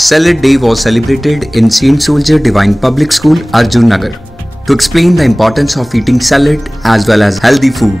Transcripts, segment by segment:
Salad Day was celebrated in St. Soldier Divine Public School, Arjun Nagar, to explain the importance of eating salad as well as healthy food.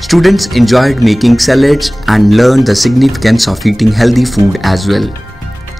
Students enjoyed making salads and learned the significance of eating healthy food as well.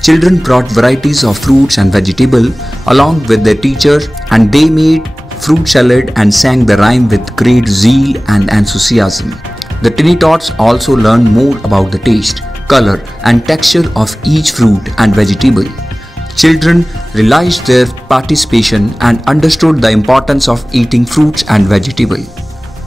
Children brought varieties of fruits and vegetable along with their teacher and they made fruit salad and sang the rhyme with great zeal and enthusiasm. The tiny tots also learned more about the taste, color and texture of each fruit and vegetable. Children realized their participation and understood the importance of eating fruits and vegetables.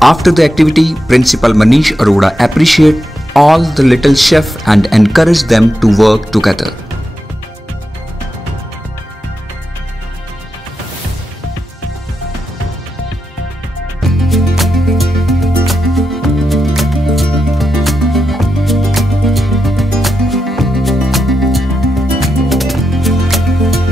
After the activity, Principal Manish Arora appreciated all the little chef and encouraged them to work together.